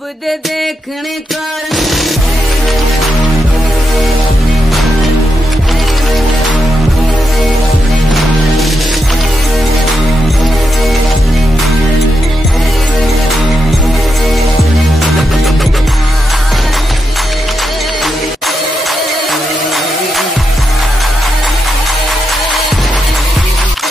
खूब दे देखने कारण